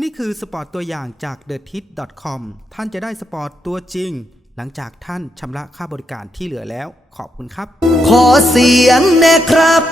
นี่คือสปอร์ตตัวอย่างจาก t h e t i t c o m ท่านจะได้สปอร์ตตัวจริง หลังจากท่านชำระค่าบริการที่เหลือแล้ว ขอบคุณครับ ขอเสียงแน่ครับ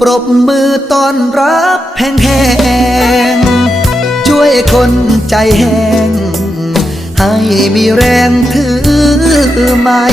ปรบมือต้อนรับแห่งแหงๆช่วยคนใจแห้ง ให้มีแรงถือไม้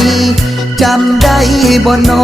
จำได้บ่นอ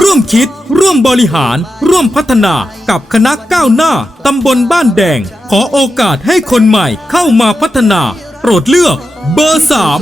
ร่วมคิด ร่วมบริหาร ร่วมพัฒนากับคณะก้าวหน้าตำบลบ้านแดง ขอโอกาสให้คนใหม่เข้ามาพัฒนา โปรดเลือก เบอร์สาม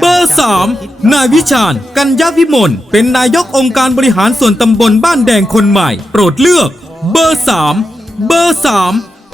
เบอร์สามนายวิชาญ กัญญาวิมล เป็นนายกองค์การบริหารส่วนตำบลบ้านแดงคนใหม่ โปรดเลือก เบอร์สามเบอร์สาม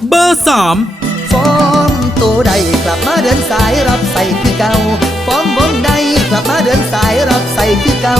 เบอร์สามฟอร์มตัวใดกลับมาเดินสายรับใส่คือเก่าฟอร์มว คือเก่า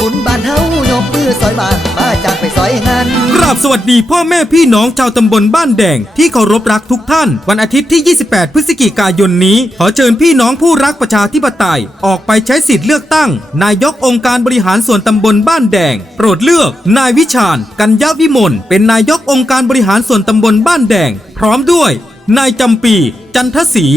บุญบ้านเฮายกมือซอยบ้ามาจากไปซอยงานกราบสวัสดีพ่อแม่พี่น้องชาวตำบลบ้านแดงที่เคารพรักทุกท่าน วันอาทิตย์ที่ 28 พฤศจิกายนนี้ ขอเชิญพี่น้องผู้รักประชาธิปไตย ออกไปใช้สิทธิ์เลือกตั้ง นายกองค์การบริหารส่วนตำบลบ้านแดง โปรดเลือก นายวิชาญ กัญญาวิมลเป็นนายกองค์การบริหารส่วนตำบลบ้านแดง พร้อมด้วยนายจำปี จันทศรี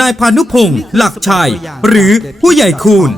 นายพานุพงศ์หลักชัย หรือผู้ใหญ่คูณ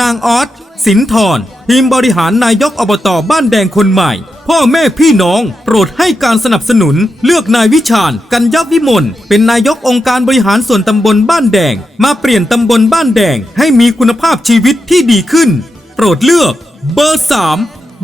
นางออสสินทรทีมบริหารนายกอบตบ้านแดงคนใหม่ พ่อแม่พี่น้อง โปรดให้การสนับสนุน เลือกนายวิชาญ กัญญาวิมลเป็นนายกองค์การบริหารส่วนตำบลบ้านแดง มาเปลี่ยนตำบลบ้านแดงให้มีคุณภาพชีวิตที่ดีขึ้น โปรดเลือก เบอร์สาม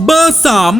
เบอร์สาม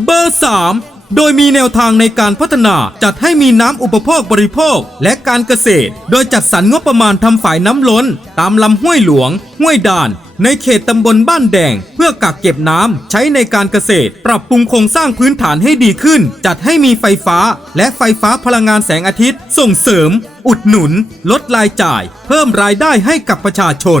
เบอร์สามโดยมีแนวทางในการพัฒนาจัดให้มีน้ำอุปโภคบริโภค และการเกษตร โดยจัดสรรงบประมาณทำฝ่ายน้ำล้น ตามลำห้วยหลวง ห้วยด่าน ในเขตตำบลบ้านแดง เพื่อกักเก็บน้ำใช้ในการเกษตร ปรับปรุงโครงสร้างพื้นฐานให้ดีขึ้น จัดให้มีไฟฟ้า และไฟฟ้าพลังงานแสงอาทิตย์ ส่งเสริม อุดหนุน ลดรายจ่าย เพิ่มรายได้ให้กับประชาชน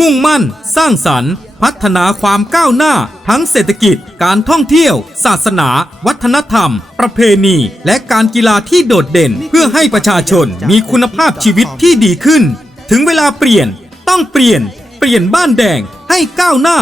มุ่งมั่น สร้างสรรค์ พัฒนาความก้าวหน้า ทั้งเศรษฐกิจ การท่องเที่ยว ศาสนา วัฒนธรรม ประเพณี และการกีฬาที่โดดเด่น เพื่อให้ประชาชนมีคุณภาพชีวิตที่ดีขึ้น ถึงเวลาเปลี่ยนต้องเปลี่ยน เปลี่ยนบ้านแดงให้ก้าวหน้า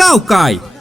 ก้าวไกล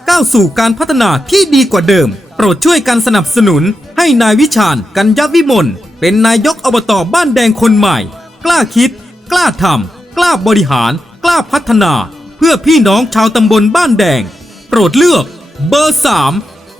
ก้าวสู่การพัฒนาที่ดีกว่าเดิม โปรดช่วยกันสนับสนุน ให้นายวิชาญกัญญาวิมลเป็นนายกอบตบ้านแดงคนใหม่ กล้าคิด กล้าทำกล้าบริหาร กล้าพัฒนา เพื่อพี่น้องชาวตำบลบ้านแดง โปรดเลือก เบอร์สาม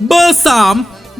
เบอร์สาม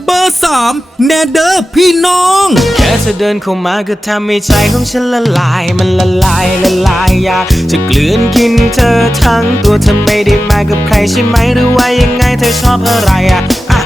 เบอร์สามแนเดอร์พี่น้อง แค่เธอเดินเข้ามาก็ทำให้ใจของฉันละลาย มันละลายละลายอยากจะกลืนกินเธอทั้งตัวเธอไม่ได้มากับใครใช่ไหมหรือว่ายังไงเธอชอบอะไรอะอะ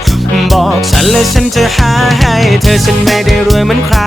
บอกฉันเลยฉันจะหาให้ เธอฉันไม่ได้รวยเหมือนใคร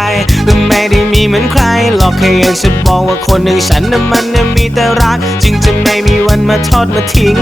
หรือไม่ได้มีเหมือนใครหรอกแค่อยากจะบอกว่าคนหนึ่างฉันน่ะมันน่ะมีแต่รัก จึงจะไม่มีวันมาทอดมาทิ้ง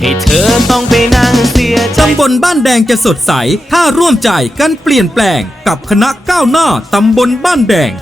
ให้เธอต้องไปนั่งเสียใจ ตำบลบ้านแดงจะสดใส ถ้าร่วมใจกันเปลี่ยนแปลง กับคณะก้าวหน้าตำบลบ้านแดง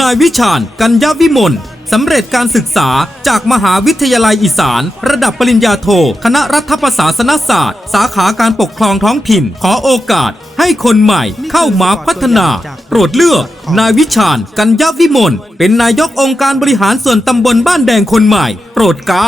นายวิชาญกัญญาวิมลสำเร็จการศึกษาจากมหาวิทยาลัยอีสาน ระดับปริญญาโท คณะรัฐประศาสนศาสตร์ สาขาการปกครองท้องถิ่น ขอโอกาสให้คนใหม่เข้ามาพัฒนา โปรดเลือก นายวิชาญกัญญาวิมลเป็นนายกองค์การบริหารส่วนตำบลบ้านแดงคนใหม่ โปรดกา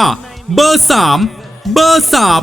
เบอร์สาม เบอร์สาม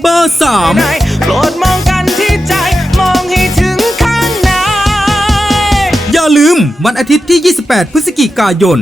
เบอร์สามไหนโปรดมองกันที่ใจ มองให้ถึงข้างใน อย่าลืมวันอาทิตย์ที่ 28 พฤศจิกายน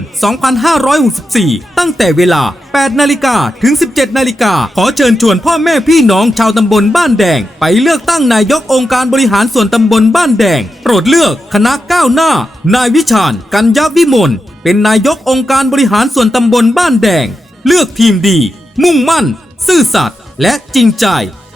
2564 ตั้งแต่เวลา 8 นาฬิกาถึง 17 นาฬิกา ขอเชิญชวนพ่อแม่พี่น้องชาวตำบลบ้านแดง ไปเลือกตั้งนายกองค์การบริหารส่วนตำบลบ้านแดง โปรดเลือกคณะก้าวหน้า นายวิชาญ กัญญาวิมลเป็นนายกองค์การบริหารส่วนตำบลบ้านแดง เลือกทีมดี มุ่งมั่น ซื่อสัตย์และจริงใจ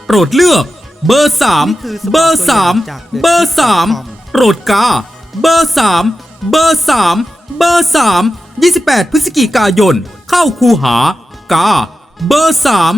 โปรดเลือก เบอร์สามเบอร์สามเบอร์สามโปรดกา เบอร์สามเบอร์สามเบอร์สาม28 พฤศจิกายน เข้าคูหากา เบอร์สาม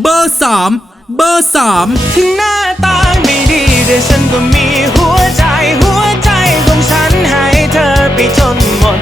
เบอร์สามเบอร์สามถึงหน้าตาไม่ดีแต่ฉันก็มีหัวใจหัวใจของฉันให้เธอไปจนหมด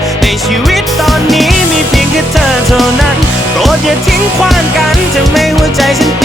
อย่าทิ้งความกันจะไม่หัวใจฉันเป